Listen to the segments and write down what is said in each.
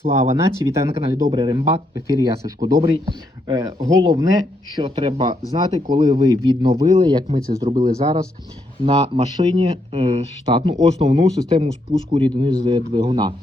Слава нації! Вітаю на каналі Добрий Рембат. В ефірі я Сашко Добрий. Е, головне, що треба знати, коли ви відновили, як ми це зробили зараз, на машині е, штатну основну систему спуску рідини з двигуна.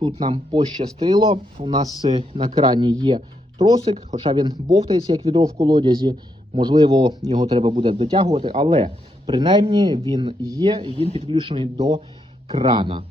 Тут нам пощастило. У нас е, на крані є тросик, хоча він бовтається як відро в колодязі. Можливо, його треба буде дотягувати, але принаймні він є, він підключений до крана.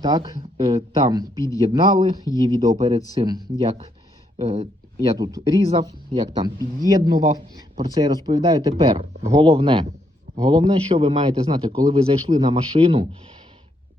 Так, е, там під'єднали. Є відео перед цим, як е, я тут різав, як там під'єднував. Про це я розповідаю. Тепер головне, головне, що ви маєте знати, коли ви зайшли на машину,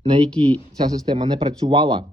на якій ця система не працювала.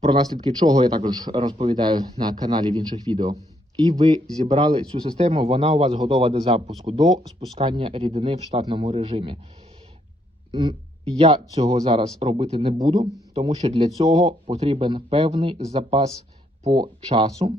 Про наслідки чого я також розповідаю на каналі в інших відео. І ви зібрали цю систему, вона у вас готова до запуску, до спускання рідини в штатному режимі. Я цього зараз робити не буду, тому що для цього потрібен певний запас по часу.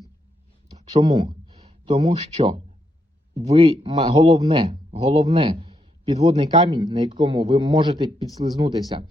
Чому? Тому що ви головне, головне підводний камінь, на якому ви можете підслизнутися,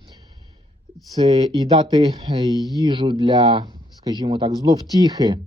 це і дати е, їжу для, скажімо так, зловтіхи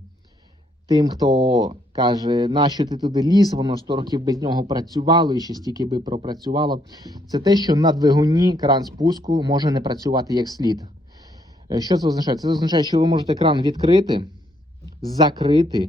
тим, хто каже, нащо ти туди ліз, воно 100 років без нього працювало і ще стільки би пропрацювало. Це те, що на двигуні кран спуску може не працювати як слід. Е, Що це означає? Це означає, що ви можете кран відкрити, закрити,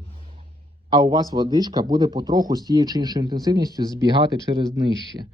а у вас водичка буде потроху з тією чи іншою інтенсивністю збігати через днище.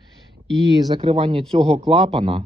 І закривання цього клапана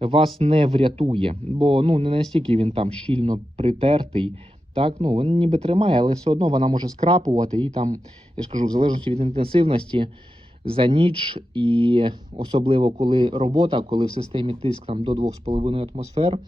вас не врятує, бо ну не настільки він там щільно притертий. Так, ну він ніби тримає, але все одно вона може скрапувати, і там, я ж кажу, в залежності від інтенсивності за ніч, і особливо коли робота, коли в системі тиск там до 2,5 атмосфер,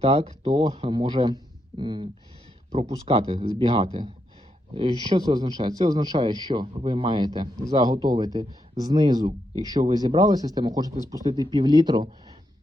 так, то може пропускати, збігати. Е, Що це означає? Це означає, що ви маєте заготовити знизу, якщо ви зібрали систему, хочете спустити півлітру,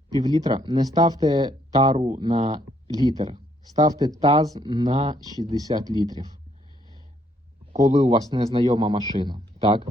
півлітра, не ставте тару на літр, ставте таз на 60 літрів. Коли у вас незнайома машина. Так?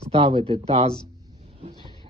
Ставите таз.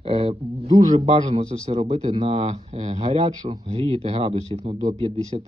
Е, Дуже бажано це все робити на е, гарячу, грієте градусів ну, до 50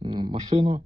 машину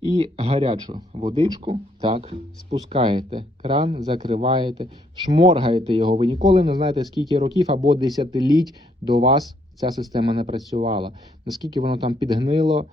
і гарячу водичку, так, спускаєте кран, закриваєте, шморгаєте його. Ви ніколи не знаєте, скільки років або десятиліть до вас ця система не працювала. Наскільки воно там підгнило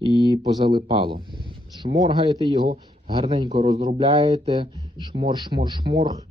і позалипало. Шморгаєте його, гарненько роздробляєте, шмор, шмор, шморг,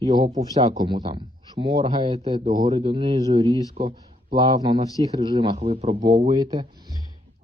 його по всякому там. Шморгаєте догори донизу, різко, плавно на всіх режимах випробовуєте.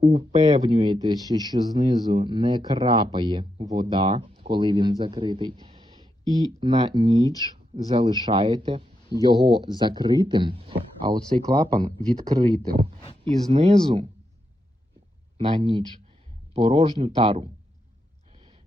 Упевнюєтеся, що знизу не крапає вода, коли він закритий. І на ніч залишаєте його закритим, а оцей клапан відкритим. І знизу на ніч порожню тару.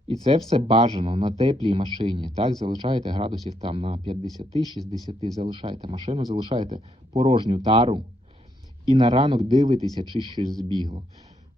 І це все бажано на теплій машині. Так, залишаєте градусів там на 50-60, залишаєте машину, залишаєте порожню тару. І на ранок дивитеся, чи щось збігло.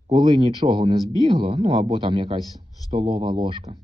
Коли нічого не збігло, ну або там якась столова ложка,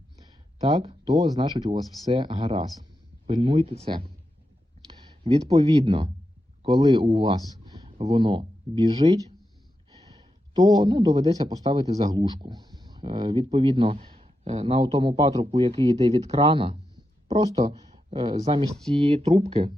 так, то значить у вас все гаразд. Пильнуйте це. Відповідно, коли у вас воно біжить, то ну, доведеться поставити заглушку. Е, Відповідно, е, на тому патрубку, який йде від крана, просто е, замість цієї трубки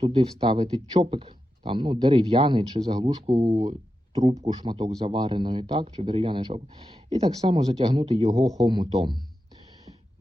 туди вставити чопик, там, ну, дерев'яний чи заглушку, трубку, шматок завареної, так, чи дерев'яний чопик, і так само затягнути його хомутом.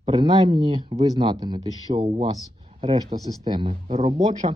Принаймні, ви знатимете, що у вас решта системи робоча,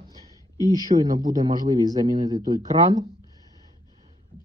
і щойно буде можливість замінити той кран,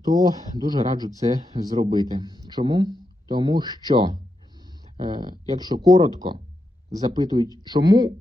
то дуже раджу це зробити. Чому? Тому що, е, якщо коротко запитують, чому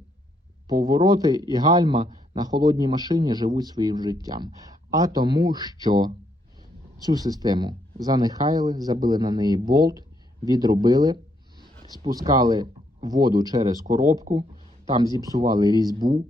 повороти і гальма на холодній машині живуть своїм життям. А тому, що цю систему занехаяли, забили на неї болт, відробили, спускали воду через коробку, там зіпсували різьбу,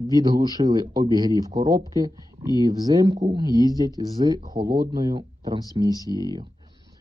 відглушили обігрів коробки і взимку їздять з холодною трансмісією,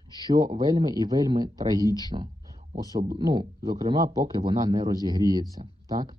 що вельми і вельми трагічно. Особ... Ну, зокрема, поки вона не розігріється. Так?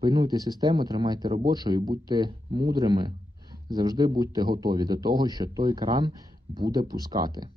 Пильнуйте систему, тримайте робочу і будьте мудрими. Завжди будьте готові до того, що той кран буде пускати.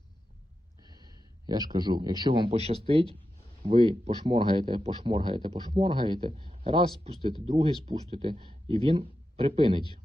Я ж кажу, якщо вам пощастить, ви пошморгаєте, пошморгаєте, пошморгаєте, раз спустите, другий спустите, і він припинить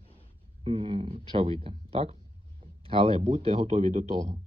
чавити. Так? Але будьте готові до того.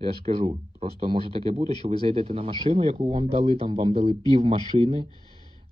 Я ж кажу, просто може таке бути, що ви зайдете на машину, яку вам дали, там вам дали пів машини.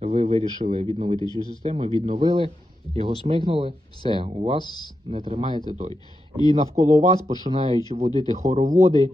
Ви вирішили відновити цю систему, відновили, його смикнули, все, у вас не тримається той. І навколо вас починають водити хороводи,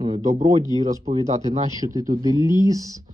е, добродії, розповідати, нащо ти туди ліз,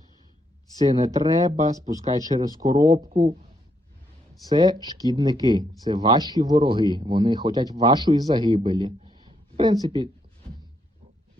це не треба, спускай через коробку. Це шкідники, це ваші вороги. Вони хочуть вашої загибелі. В принципі,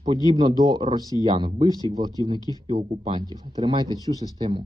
подібно до росіян, вбивців, гвалтівників і окупантів. Тримайте цю систему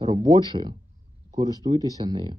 робочою, користуйтеся нею.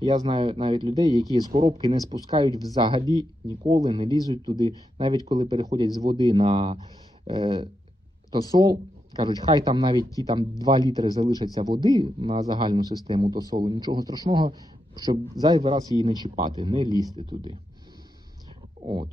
Я знаю навіть людей, які з коробки не спускають взагалі ніколи, не лізуть туди, навіть коли переходять з води на е, тосол. Кажуть, хай там навіть ті там 2 літри залишаться води на загальну систему тосолу, нічого страшного, щоб зайвий раз її не чіпати, не лізти туди. От.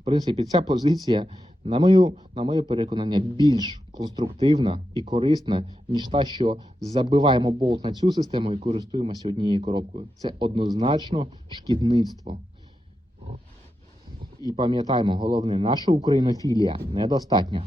В принципі, ця позиція, на, мою, на моє переконання, більш конструктивна і корисна, ніж та, що забиваємо болт на цю систему і користуємося однією коробкою. Це однозначно шкідництво. І пам'ятаємо, головне, наша українофілія недостатня.